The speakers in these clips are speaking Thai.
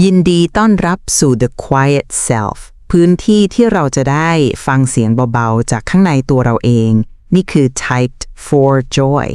ยินดีต้อนรับสู่ The Quiet Self พื้นที่ที่เราจะได้ฟังเสียงเบาๆ จากข้างในตัวเราเอง นี่คือ Typed for Joy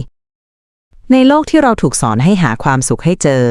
ในโลกที่เราถูกสอนให้หาความสุขให้เจอ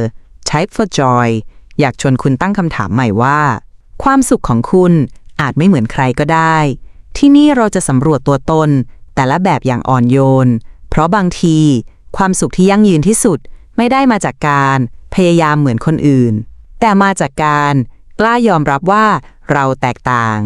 Type for Joy อยากชวนคุณตั้งคำถามใหม่ว่า ความสุขของคุณอาจไม่เหมือนใครก็ได้ ที่นี่เราจะสำรวจตัวตน แต่ละแบบอย่างอ่อนโยน เพราะบางที ความสุขที่ยั่งยืนที่สุดไม่ได้มาจากการ พยายามเหมือนคนอื่น แต่มาจากการกล้ายอมรับว่าเราแตกต่าง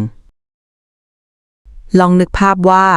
ลองนึกภาพว่า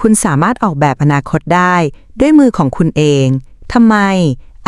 คุณสามารถออกแบบอนาคตได้ด้วยมือของคุณเองทำไม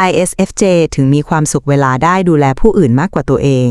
ISFJ ถึงมีความสุขเวลาได้ดูแลผู้อื่นมากกว่าตัวเอง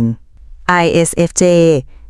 ISFJ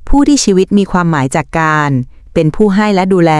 ผู้ที่ชีวิตมีความหมายจากการ เป็นผู้ให้และดูแล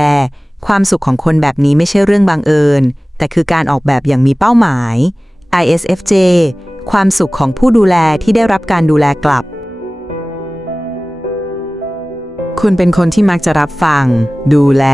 ความสุขของคนแบบนี้ไม่ใช่เรื่องบังเอิญ แต่คือการออกแบบอย่างมีเป้าหมาย ISFJ ความสุขของผู้ดูแลที่ได้รับการดูแลกลับ คุณเป็นคนที่มักจะรับฟัง ดูแล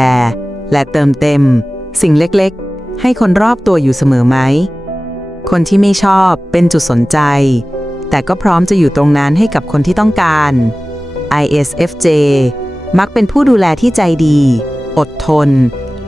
และเติมเต็ม สิ่งเล็กๆ ให้คนรอบตัวอยู่เสมอไหม คนที่ไม่ชอบเป็นจุดสนใจ แต่ก็พร้อมจะอยู่ตรงนั้นให้กับคนที่ต้องการ ISFJ มักเป็นผู้ดูแลที่ใจดี อดทน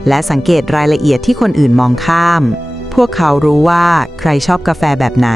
และสังเกตรายละเอียดที่คนอื่นมองข้าม พวกเขารู้ว่าใครชอบกาแฟแบบไหน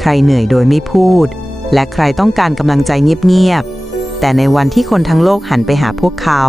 ใครเหนื่อยโดยไม่พูด และใครต้องการกำลังใจเงียบๆ แต่ในวันที่คนทั้งโลกหันไปหาพวกเขา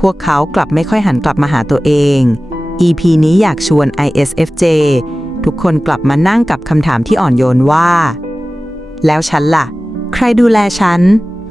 พวกเขากลับไม่ค่อยหันกลับมาหาตัวเอง EP นี้อยากชวน ISFJ ทุกคนกลับมานั่งกับคำถามที่อ่อนโยนว่า แล้วฉันล่ะ ใครดูแลฉัน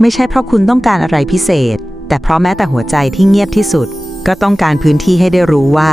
ไม่ใช่เพราะคุณต้องการอะไรพิเศษ แต่เพราะแม้แต่หัวใจที่เงียบที่สุด ก็ต้องการพื้นที่ให้ได้รู้ว่า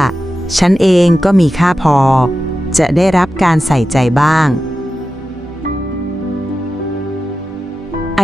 ฉันเองก็มีค่าพอ จะได้รับการใส่ใจบ้าง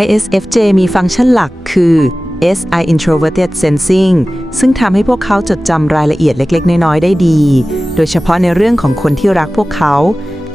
ISFJ มีฟังก์ชันหลักคือ SI Introverted Sensing ซึ่งทำให้พวกเขาจดจำรายละเอียดเล็ก ๆ น้อย ๆ ได้ดี โดยเฉพาะในเรื่องของคนที่รักพวกเขา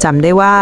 จำได้ว่า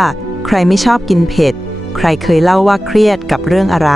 ใครไม่ชอบกินเผ็ด ใครเคยเล่าว่าเครียดกับเรื่องอะไร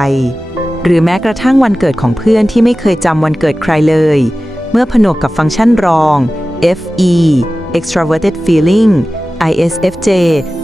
หรือแม้กระทั่งวันเกิดของเพื่อนที่ไม่เคยจำวันเกิดใครเลย เมื่อผนวกกับฟังก์ชันรอง FE Extroverted Feeling ISFJ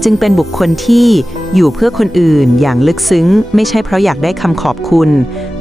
จึงเป็นบุคคลที่อยู่เพื่อคนอื่นอย่างลึกซึ้ง ไม่ใช่เพราะอยากได้คำขอบคุณ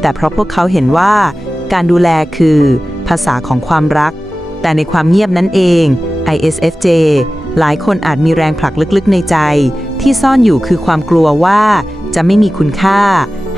แต่เพราะพวกเขาเห็นว่าการดูแลคือภาษาของความรัก แต่ในความเงียบนั้นเอง ISFJ หลายคนอาจมีแรงผลักลึกๆในใจ ที่ซ่อนอยู่คือความกลัวว่าจะไม่มีคุณค่า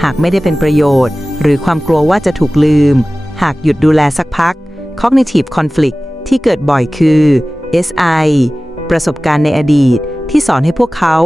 หากไม่ได้เป็นประโยชน์ หรือความกลัวว่าจะถูกลืม หากหยุดดูแลสักพัก Cognitive Conflict ที่เกิดบ่อยคือ SI ประสบการณ์ในอดีตที่สอนให้พวกเขา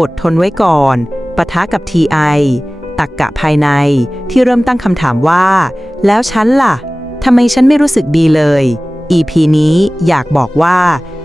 อดทนไว้ก่อนปะทะกับ TI ตักกะภายในที่เริ่มตั้งคำถามว่า แล้วฉันล่ะทำไมฉันไม่รู้สึกดีเลย EP นี้อยากบอกว่า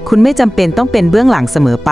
คุณไม่จำเป็นต้องเป็นเบื้องหลังเสมอไป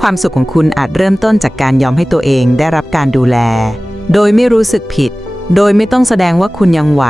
ความสุขของคุณอาจเริ่มต้นจากการยอมให้ตัวเองได้รับการดูแล โดยไม่รู้สึกผิด โดยไม่ต้องแสดงว่าคุณยังไหว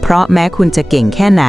เพราะแม้คุณจะเก่งแค่ไหน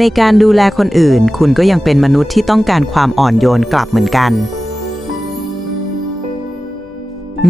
ในการดูแลคนอื่น คุณก็ยังเป็นมนุษย์ที่ต้องการความอ่อนโยนกลับเหมือนกัน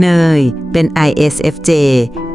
เนย เป็น ISFJ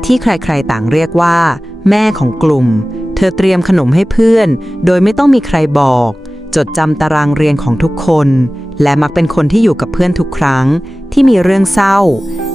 ที่ใครๆต่างเรียกว่า แม่ของกลุ่ม เธอเตรียมขนมให้เพื่อน โดยไม่ต้องมีใครบอก จดจำตารางเรียนของทุกคน และมักเป็นคนที่อยู่กับเพื่อนทุกครั้ง ที่มีเรื่องเศร้า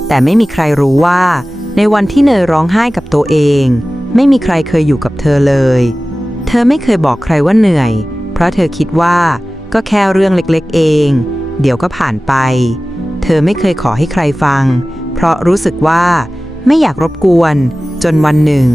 แต่ไม่มีใครรู้ว่า ในวันที่เนยร้องไห้กับตัวเอง ไม่มีใครเคยอยู่กับเธอเลย เธอไม่เคยบอกใครว่าเหนื่อย เพราะเธอคิดว่าก็แค่เรื่องเล็กๆเอง เดี๋ยวก็ผ่านไป เธอไม่เคยขอให้ใครฟัง เพราะรู้สึกว่าไม่อยากรบกวน จนวันหนึ่ง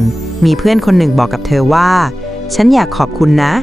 มีเพื่อนคนหนึ่งบอกกับเธอว่า ฉันอยากขอบคุณนะ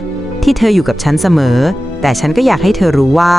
ที่เธออยู่กับฉันเสมอ แต่ฉันก็อยากให้เธอรู้ว่า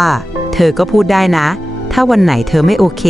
เธอก็พูดได้นะ ถ้าวันไหนเธอไม่โอเค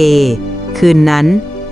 คืนนั้น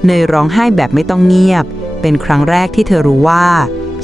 เนยร้องไห้แบบไม่ต้องเงียบ เป็นครั้งแรกที่เธอรู้ว่า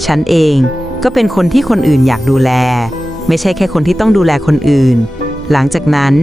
ฉันเอง ก็เป็นคนที่คนอื่นอยากดูแล ไม่ใช่แค่คนที่ต้องดูแลคนอื่น หลังจากนั้น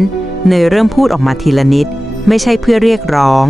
เนยเริ่มพูดออกมาทีละนิด ไม่ใช่เพื่อเรียกร้อง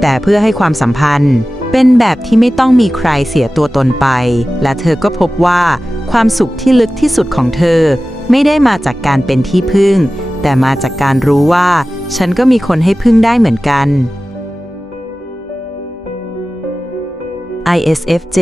แต่เพื่อให้ความสัมพันธ์ เป็นแบบที่ไม่ต้องมีใครเสียตัวตนไป และเธอก็พบว่าความสุขที่ลึกที่สุดของเธอ ไม่ได้มาจากการเป็นที่พึ่ง แต่มาจากการรู้ว่า ฉันก็มีคนให้พึ่งได้เหมือนกัน ISFJ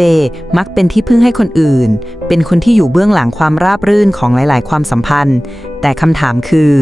มักเป็นที่พึ่งให้คนอื่น เป็นคนที่อยู่เบื้องหลังความราบรื่นของหลาย ๆ ความสัมพันธ์ แต่คำถามคือ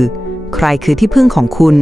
ใครคือที่พึ่งของคุณ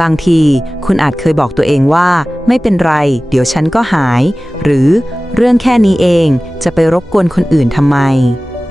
บางที คุณอาจเคยบอกตัวเองว่า ไม่เป็นไร เดี๋ยวฉันก็หาย หรือเรื่องแค่นี้เองจะไปรบกวนคนอื่นทำไม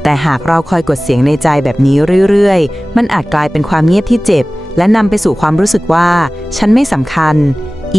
แต่หากเราคอยกดเสียงในใจแบบนี้เรื่อย ๆ มันอาจกลายเป็นความเงียบที่เจ็บ และนำไปสู่ความรู้สึกว่า ฉันไม่สำคัญ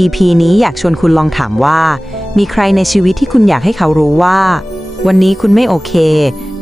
EP นี้อยากชวนคุณลองถามว่า มีใครในชีวิตที่คุณอยากให้เขารู้ว่า วันนี้คุณไม่โอเค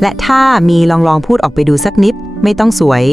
และถ้ามีลองลองพูดออกไปดูสักนิด ไม่ต้องสวย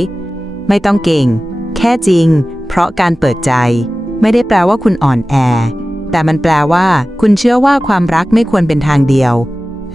ไม่ต้องเก่ง แค่จริง เพราะการเปิดใจ ไม่ได้แปลว่าคุณอ่อนแอ แต่มันแปลว่า คุณเชื่อว่าความรักไม่ควรเป็นทางเดียว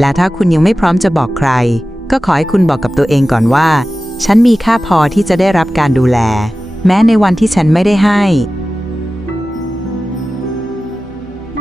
และถ้าคุณยังไม่พร้อมจะบอกใคร ก็ขอให้คุณบอกกับตัวเองก่อนว่า ฉันมีค่าพอที่จะได้รับการดูแล แม้ในวันที่ฉันไม่ได้ให้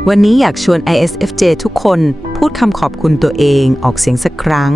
วันนี้อยากชวน ISFJ ทุกคนพูดคำขอบคุณตัวเองออกเสียงสักครั้ง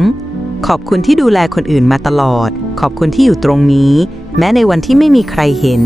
ขอบคุณที่ดูแลคนอื่นมาตลอด ขอบคุณที่อยู่ตรงนี้ แม้ในวันที่ไม่มีใครเห็น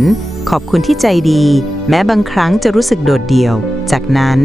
ขอบคุณที่ใจดี แม้บางครั้งจะรู้สึกโดดเดี่ยว จากนั้น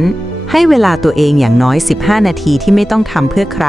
ให้เวลาตัวเองอย่างน้อย 15 นาทีที่ไม่ต้องทำเพื่อใคร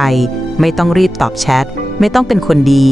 ไม่ต้องรีบตอบแชท ไม่ต้องเป็นคนดี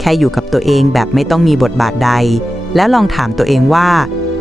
แค่อยู่กับตัวเองแบบไม่ต้องมีบทบาทใด และลองถามตัวเองว่า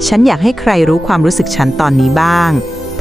ฉันอยากให้ใครรู้ความรู้สึกฉันตอนนี้บ้าง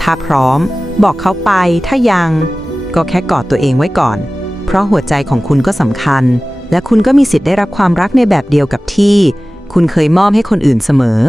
ถ้าพร้อม บอกเขาไปถ้ายัง ก็แค่กอดตัวเองไว้ก่อน เพราะหัวใจของคุณก็สำคัญ และคุณก็มีสิทธิ์ได้รับความรักในแบบเดียวกับที่ คุณเคยมอบให้คนอื่นเสมอ